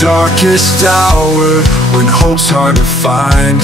darkest hour, when hope's hard to find,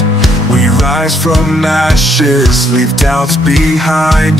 we rise from ashes, leave doubts behind.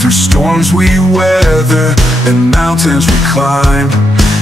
Through storms we weather, and mountains we climb.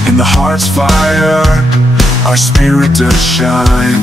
In the heart's fire, our spirit does shine.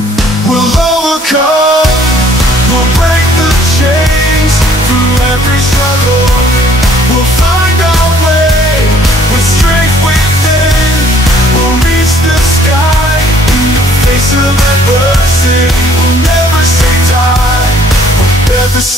We'll overcome, we'll break the chains. Through every struggle,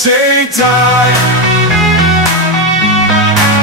say die.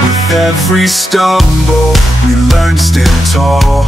With every stumble, we learn to stand tall.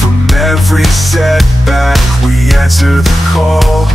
From every setback, we answer the call.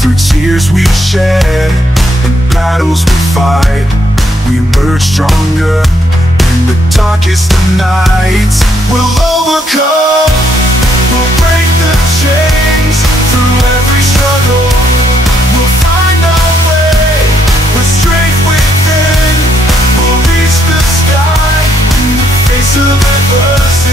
Through tears we shed, and battles we fight, we emerge stronger in the darkest of nights.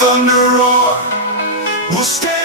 thunder roar. We'll stay.